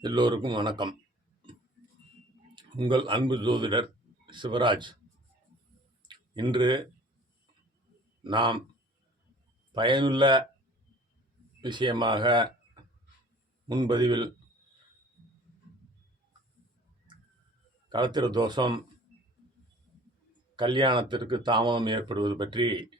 எல்லோருக்கும் வணக்கம். உங்கள் அன்பு ஜோதிடர் சிவராஜ். இன்று நாம் பயனுள்ள விஷயமாக முன்பதிவில் களத்திர தோஷம் கல்யாணத்திற்கு தாமதம் ஏற்படுவது பற்றி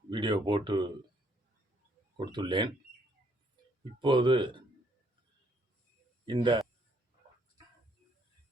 வீடியோ போட்டு கொடுத்துள்ளேன். இப்போது இந்த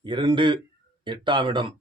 இரண்டு எட்டாம் இடம்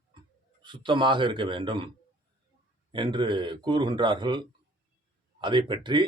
சுத்தமாக இருக்க வேண்டும் என்று கூறுகின்றார்கள். அதை பற்றி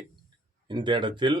இந்த இடத்தில்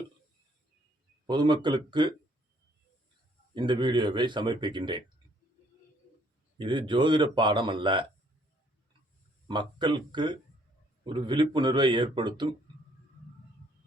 பொதுமக்களுக்கு இந்த வீடியோவை சமர்ப்பிக்கின்றேன். இது ஜோதிட பாடம் அல்ல. மக்களுக்கு ஒரு விழிப்புணர்வை ஏற்படுத்தும்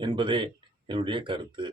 என்பதே என்னுடைய கருத்து.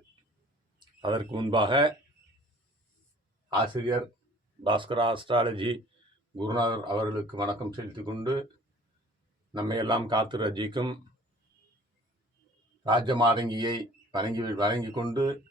அதற்கு முன்பாக ஆசிரியர் பாஸ்கரா அஸ்ட்ராலஜி குருநாதர் அவர்களுக்கு வணக்கம் செலுத்திக் கொண்டு நம்மை எல்லாம் காத்து ரஜிக்கும் ராஜமாதங்கியை வணங்கி வணங்கி கொண்டு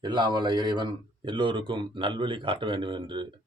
எல்லாம் வல்ல இறைவன் எல்லோருக்கும் நல்வழி காட்ட வேண்டும் என்று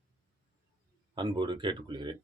அன்போடு கேட்டுக்கொள்கிறேன்.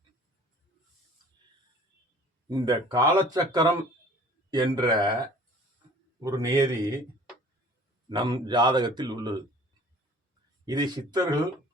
இந்த காலச்சக்கரம் என்ற ஒரு நியதி நம் ஜாதகத்தில் உள்ளது. இதை சித்தர்கள்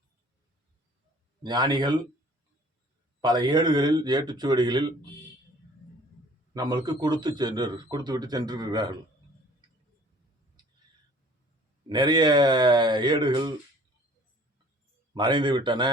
ஞானிகள் பல ஏடுகளில் ஏட்டுச்சுவடிகளில் நம்மளுக்கு கொடுத்து சென்று கொடுத்து விட்டு சென்றிருக்கிறார்கள். நிறைய ஏடுகள் மறைந்து விட்டன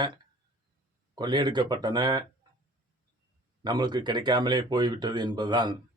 நம்மளுக்கு கிடைக்காமலே போய்விட்டது என்பதுதான்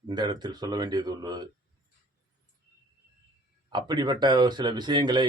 இந்த இடத்தில் சொல்ல வேண்டியது உள்ளது. அப்படிப்பட்ட சில விஷயங்களை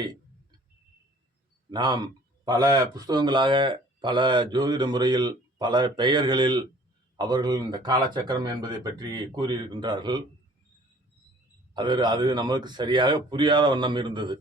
நாம் பல புஸ்தகங்களாக பல ஜோதிட முறையில் பல பெயர்களில் அவர்கள் இந்த காலச்சக்கரம் என்பதை பற்றி கூறியிருக்கின்றார்கள். அது அது நமக்கு சரியாக புரியாத வண்ணம் இருந்தது.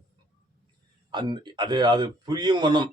அந் அது அது புரியும் வண்ணம்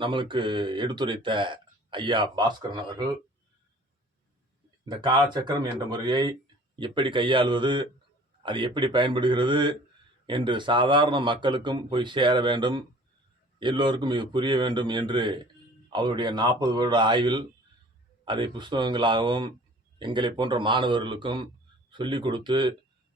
நம்மளுக்கு எடுத்துரைத்த ஐயா பாஸ்கரன் அவர்கள் இந்த காலச்சக்கரம் என்ற முறையை எப்படி கையாளுவது அது எப்படி பயன்படுகிறது என்று சாதாரண மக்களுக்கும் போய் சேர வேண்டும். எல்லோருக்கும் இது புரிய வேண்டும் என்று அவருடைய நாற்பது வருட ஆய்வில் அதை புஸ்தகங்களாகவும் எங்களை போன்ற மாணவர்களுக்கும் சொல்லிக் கொடுத்து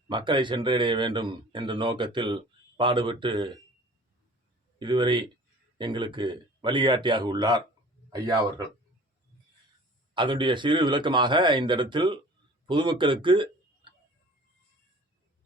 மக்களை சென்றடைய வேண்டும் என்ற நோக்கத்தில் பாடுபட்டு இதுவரை எங்களுக்கு வழிகாட்டியாக உள்ளார் ஐயா அவர்கள். அதனுடைய சிறு விளக்கமாக இந்த இடத்தில் பொதுமக்களுக்கு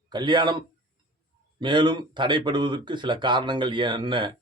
கல்யாணம் மேலும் தடைப்படுவதற்கு சில காரணங்கள் என்ன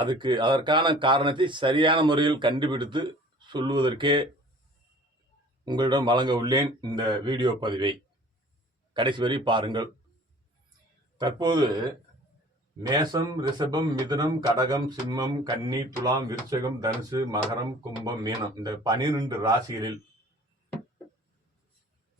அதுக்கு அதற்கான காரணத்தை சரியான முறையில் கண்டுபிடித்து சொல்லுவதற்கே உங்களிடம் வழங்க உள்ளேன் இந்த வீடியோ பதிவை. கடைசி வரை பாருங்கள். தற்போது மேசம் ரிஷபம் மிதுனம் கடகம் சிம்மம் கன்னி துலாம் விருச்சகம் தனுசு மகரம் கும்பம் மீனம் இந்த பனிரெண்டு ராசிகளில்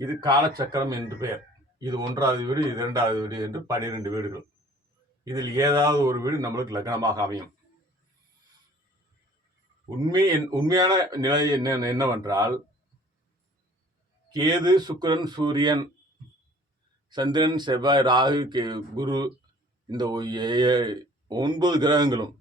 இது காலச்சக்கரம் என்று பெயர். இது ஒன்றாவது வீடு இது இரண்டாவது வீடு என்று பனிரெண்டு வீடுகள். இதில் ஏதாவது ஒரு வீடு நம்மளுக்கு லக்னமாக அமையும். உண்மை என்- உண்மையான நிலை என்ன என்னவென்றால் கேது சுக்கிரன் சூரியன் சந்திரன் செவ்வாய் ராகு கே- குரு இந்த ஏ- ஒன்பது கிரகங்களும்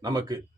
நமக்கு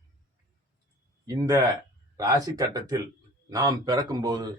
இந்த ராசி கட்டத்தில் நாம் பிறக்கும்போது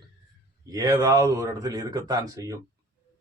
ஏதாவது ஒரு இடத்தில் இருக்கத்தான் செய்யும்.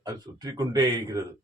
அது சுற்றி கொண்டே இருக்கிறது.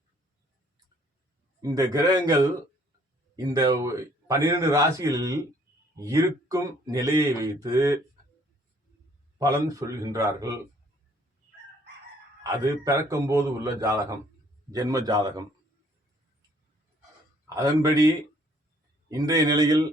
இந்த கிரகங்கள் இந்த பன்னிரண்டு ராசிகளில் இருக்கும் நிலையை வைத்து பலன் சொல்கின்றார்கள். அது பிறக்கும்போது உள்ள ஜாதகம் ஜென்ம ஜாதகம். அதன்படி இன்றைய நிலையில்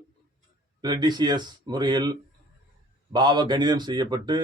பிளடிசியஸ் முறையில் பாவ கணிதம் செய்யப்பட்டு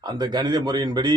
அந்த கணித முறையின்படி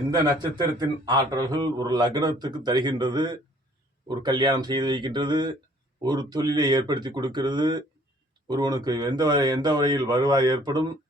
எந்த நட்சத்திரத்தின் ஆற்றல்கள் ஒரு லக்னத்துக்கு தருகின்றது ஒரு கல்யாணம் செய்து வைக்கின்றது ஒரு தொழிலை ஏற்படுத்தி கொடுக்கிறது ஒருவனுக்கு எந்த வகை- எந்த வகையில் வருவாய் ஏற்படும்?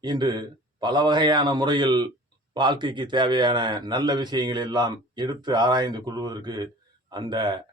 இன்று பல வகையான முறையில் வாழ்க்கைக்கு தேவையான நல்ல விஷயங்கள் எல்லாம் எடுத்து ஆராய்ந்து கொள்வதற்கு அந்த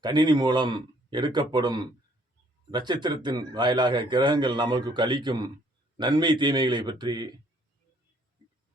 கணினி மூலம் எடுக்கப்படும் நட்சத்திரத்தின் வாயிலாக கிரகங்கள் நமக்கு கழிக்கும் நன்மை தீமைகளை பற்றி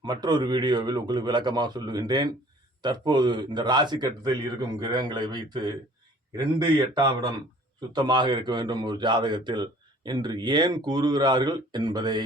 மற்றொரு வீடியோவில் உங்களுக்கு விளக்கமாக சொல்லுகின்றேன். தற்போது இந்த ராசி கட்டத்தில் இருக்கும் கிரகங்களை வைத்து இரண்டு எட்டாம் இடம் சுத்தமாக இருக்க வேண்டும் ஒரு ஜாதகத்தில். என்று ஏன் கூறுகிறார்கள் என்பதை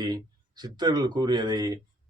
சித்தர்கள் கூறியதை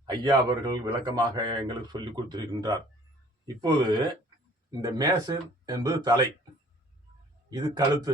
ஐயா அவர்கள் விளக்கமாக எங்களுக்கு சொல்லிக் கொடுத்திருக்கின்றார். இப்போது இந்த மேசன் என்பது தலை இது கழுத்து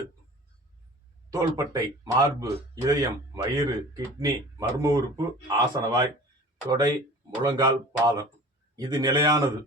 தோள்பட்டை மார்பு இதயம் வயிறு கிட்னி மர்ம உறுப்பு ஆசனவாய் தொடை முழங்கால் பாதம். இது நிலையானது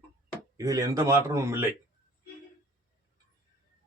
இதில் எந்த மாற்றமும் இல்லை.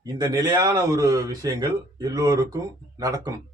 இந்த நிலையான ஒரு விஷயங்கள் எல்லோருக்கும் நடக்கும்.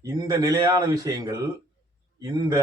இந்த நிலையான விஷயங்கள் இந்த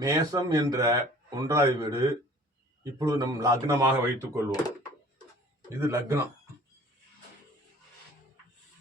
மேசம் என்ற ஒன்றாவது வீடு இப்பொழுது நம் லக்னமாக வைத்துக் கொள்வோம். இது லக்னம்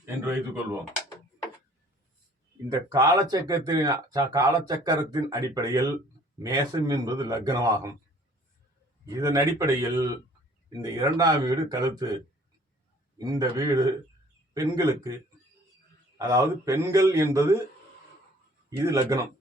என்று வைத்துக் கொள்வோம். இந்த காலச்சக்கரத்தின் ச- காலச்சக்கரத்தின் அடிப்படையில் மேசம் என்பது லக்னமாகும். இதன் அடிப்படையில் இந்த இரண்டாம் வீடு கழுத்து இந்த வீடு பெண்களுக்கு அதாவது பெண்கள் என்பது இது லக்னம்.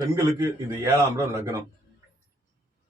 பெண்களுக்கு இது ஏழாம் இடம் லக்னம்.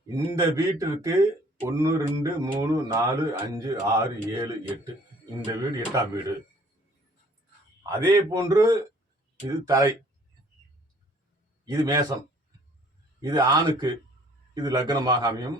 இந்த வீட்டிற்கு ஒன்று ரெண்டு மூணு நாலு அஞ்சு ஆறு ஏழு எட்டு இந்த வீடு எட்டாம் வீடு. அதே போன்று இது தலை இது மேசம். இது ஆணுக்கு இது லக்னமாக அமையும்.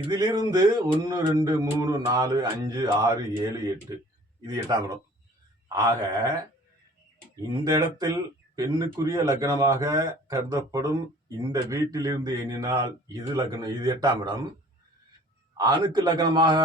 இதிலிருந்து ஒன்று ரெண்டு மூணு நாலு அஞ்சு ஆறு ஏழு எட்டு இது எட்டாம் இடம். ஆக இந்த இடத்தில் பெண்ணுக்குரிய லக்னமாக கருதப்படும் இந்த வீட்டிலிருந்து எண்ணினால் இது லக்னம் இது எட்டாம் இடம். ஆணுக்கு லக்னமாக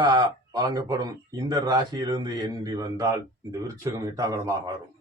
வழங்கப்படும் இந்த ராசியிலிருந்து எண்ணி வந்தால் இந்த விருச்சகம் எட்டாம் இடமாக வரும்.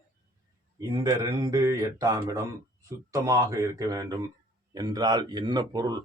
இந்த ரெண்டு எட்டாம் இடம் சுத்தமாக இருக்க வேண்டும் என்றால் என்ன பொருள்?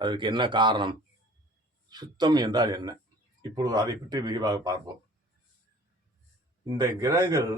அதற்கு என்ன காரணம்? சுத்தம் என்றால் என்ன? இப்பொழுது அதை பற்றி விரிவாக பார்ப்போம். இந்த கிரகங்கள்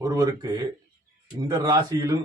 ஒருவருக்கு இந்த ராசியிலும்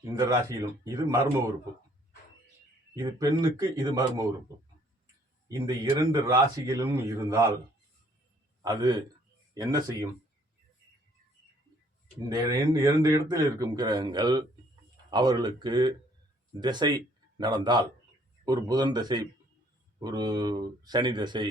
இந்த ராசியிலும் இது மர்ம உறுப்பு. இது பெண்ணுக்கு இது மர்ம உறுப்பு. இந்த இரண்டு ராசிகளும் இருந்தால் அது என்ன செய்யும்? இந்த இரண்டு இடத்தில் இருக்கும் கிரகங்கள் அவர்களுக்கு திசை நடந்தால் ஒரு புதன் திசை ஒரு சனி திசை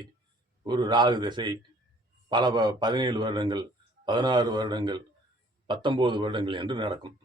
ஒரு ராகு திசை பல ப- பதினேழு வருடங்கள் பதினாறு வருடங்கள் பத்தொம்போது வருடங்கள் என்று நடக்கும்.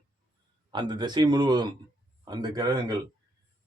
அந்த திசை முழுவதும் அந்த கிரகங்கள்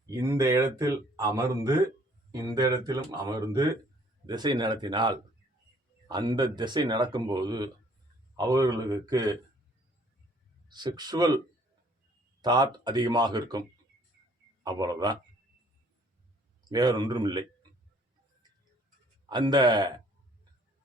இந்த இடத்தில் அமர்ந்து இந்த இடத்திலும் அமர்ந்து திசை நடத்தினால் அந்த திசை நடக்கும்போது அவர்களுக்கு செக்ஷுவல் தாட் அதிகமாக இருக்கும். அவ்வளவுதான். வேறொன்றும் இல்லை அந்த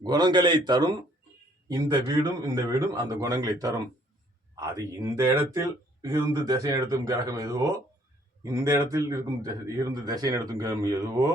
குணங்களை தரும் இந்த வீடும் இந்த வீடும் அந்த குணங்களை தரும். அது இந்த இடத்தில் இருந்து திசை நடத்தும் கிரகம் எதுவோ இந்த இடத்தில் இருக்கும் திசை- இருந்து திசை நடத்தும் கிரகம் எதுவோ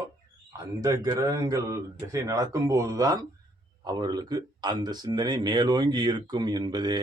அந்த கிரகங்கள் திசை நடக்கும்போதுதான் அவர்களுக்கு அந்த சிந்தனை மேலோங்கி இருக்கும் என்பதே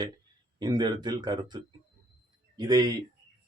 இந்த இடத்தில் கருத்து. இதை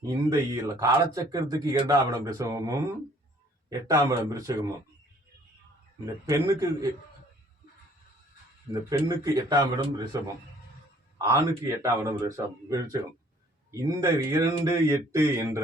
இந்த காலச்சக்கரத்துக்கு இரண்டாம் இடம் பிரசவமும் எட்டாம் இடம் விருச்சகமும் இந்த பெண்ணுக்கு இந்த பெண்ணுக்கு எட்டாம் இடம் ரிஷபம் ஆணுக்கு எட்டாம் இடம் ரிஷபம் விருச்சகம். இந்த இரண்டு எட்டு என்ற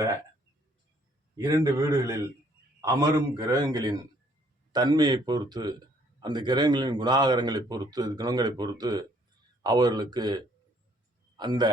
இரண்டு வீடுகளில் அமரும் கிரகங்களின் தன்மையை பொறுத்து அந்த கிரகங்களின் குணாகரங்களை பொறுத்து குணங்களை பொறுத்து அவர்களுக்கு அந்த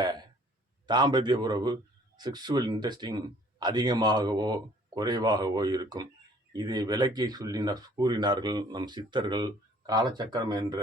தாம்பத்திய உறவு செக்ஷுவல் இன்ட்ரெஸ்டிங் அதிகமாகவோ குறைவாகவோ இருக்கும். இதை விளக்கி சொல்லினார் கூறினார்கள் நம் சித்தர்கள் காலச்சக்கரம் என்ற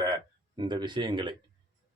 இந்த விஷயங்களை.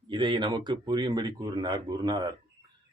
இதை நமக்கு புரியும்படி கூறினார் குருநாதர்.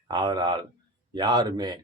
ஆதலால் யாருமே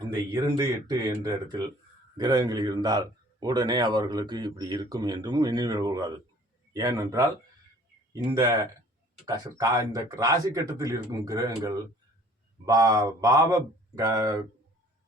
இந்த இரண்டு எட்டு என்ற இடத்தில் கிரகங்கள் இருந்தால் உடனே அவர்களுக்கு இப்படி இருக்கும் என்றும் எண்ணிவிடக்கூடாது ஏனென்றால் இந்த கச- கா- இந்த ராசி கட்டத்தில் இருக்கும் கிரகங்கள் பா பாவ க-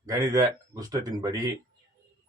கணித புஷ்டத்தின்படி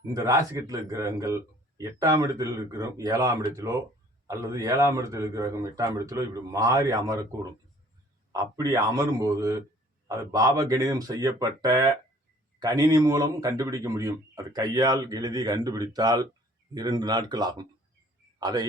இந்த ராசி கட்டத்தில் கிரகங்கள் எட்டாம் இடத்தில் இருக்கிறோம் ஏழாம் இடத்திலோ அல்லது ஏழாம் இடத்தில் இருக்கிற கிரகம் எட்டாம் இடத்திலோ இப்படி மாறி அமரக்கூடும். அப்படி அமரும்போது அது பாப கணிதம் செய்யப்பட்ட கணினி மூலம் கண்டுபிடிக்க முடியும். அது கையால் எழுதி கண்டுபிடித்தால் இரண்டு நாட்கள் ஆகும். அதை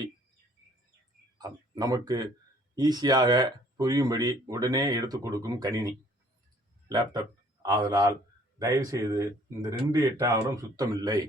நமக்கு ஈஸியாக புரியும்படி உடனே எடுத்து கொடுக்கும் கணினி. லேப்டாப். ஆதலால் தயவுசெய்து இந்த ரெண்டு எட்டாம் சுத்தமில்லை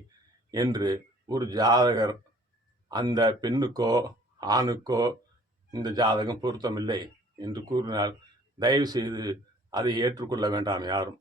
என்று ஒரு ஜாதகர் அந்த பெண்ணுக்கோ ஆணுக்கோ இந்த ஜாதகம் பொருத்தமில்லை என்று கூறினால் தயவு செய்து அதை ஏற்றுக்கொள்ள வேண்டாம் யாரும்.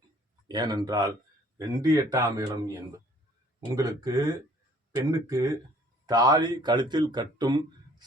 ஏனென்றால் ரெண்டு எட்டாம் இடம் என்பது உங்களுக்கு பெண்ணுக்கு தாலி கழுத்தில் கட்டும்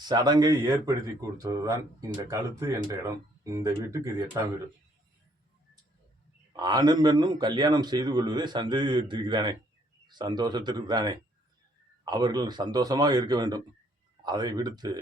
சடங்கை ஏற்படுத்தி கொடுத்ததுதான் இந்த கழுத்து என்ற இடம். இந்த வீட்டுக்கு இது எட்டாம் வீடு. ஆணும் பெண்ணும் கல்யாணம் செய்து கொள்வதே சந்ததிக்கு தானே சந்தோஷத்திற்கு தானே அவர்கள் சந்தோஷமாக இருக்க வேண்டும். அதை விடுத்து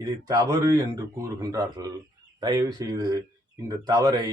இதை தவறு என்று கூறுகின்றார்கள். தயவு செய்து இந்த தவறை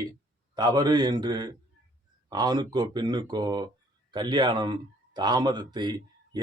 தவறு என்று ஆணுக்கோ பெண்ணுக்கோ கல்யாணம் தாமதத்தை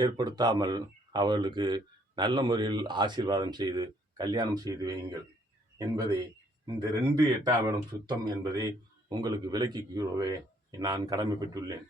ஏற்படுத்தாமல் அவர்களுக்கு நல்ல முறையில் ஆசீர்வாதம் செய்து கல்யாணம் செய்து வையுங்கள். என்பதை இந்த ரெண்டு எட்டாம் இடம் சுத்தம் என்பதை உங்களுக்கு விலக்கி கூறவே நான் கடமைப்பட்டுள்ளேன்.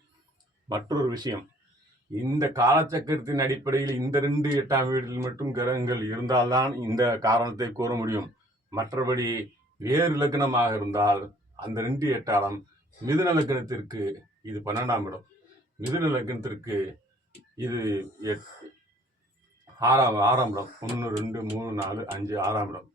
மற்றொரு விஷயம் இந்த காலச்சக்கரத்தின் அடிப்படையில் இந்த ரெண்டு எட்டாம் வீட்டில் மட்டும் கிரகங்கள் இருந்தால்தான் இந்த காரணத்தை கூற முடியும். மற்றபடி வேறு லக்னமாக இருந்தால் அந்த ரெண்டு எட்டாளம் மிதுன லக்னத்திற்கு இது பன்னெண்டாம் இடம். மிதுன லக்னத்திற்கு இது ஆறாம் ஆறாம் இடம். ஒன்று ரெண்டு மூணு நாலு அஞ்சு ஆறாம் இடம்.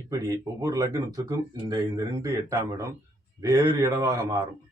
இப்படி ஒவ்வொரு லக்னத்துக்கும் இந்த இந்த ரெண்டு எட்டாம் இடம் வேறு இடமாக மாறும்.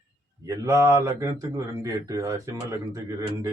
எல்லா லக்னத்துக்கும் ரெண்டு எட்டு சிம்ம லக்னத்துக்கு ரெண்டு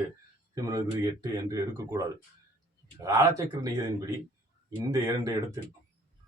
சிம்ம எட்டு என்று எடுக்கக்கூடாது. காலச்சக்கர நிகழ்வின்படி இந்த இரண்டு இடத்தில்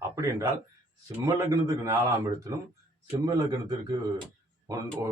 அப்படி என்றால் சிம்ம லக்னத்துக்கு நாலாம் இடத்திலும் சிம்ம லக்னத்திற்கு ஒன் ஓ-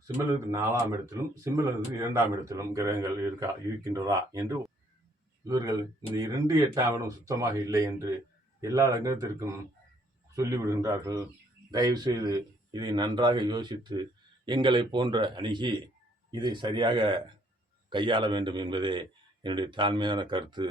சிம்ம லக்னத்துக்கு நாலாம் இடத்திலும் சிம்ம லக்னத்துக்கு இரண்டாம் இடத்திலும் கிரகங்கள் இருக்கா இருக்கின்றதா என்று இவர்கள் இந்த இரண்டு எட்டாம் இடம் சுத்தமாக இல்லை என்று எல்லா லக்னத்திற்கும் சொல்லிவிடுகின்றார்கள். தயவு செய்து இதை நன்றாக யோசித்து எங்களை போன்ற அணுகி இதை சரியாக கையாள வேண்டும் என்பதே என்னுடைய தாழ்மையான கருத்து.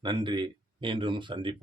நன்றி. மீண்டும் சந்திப்போம்.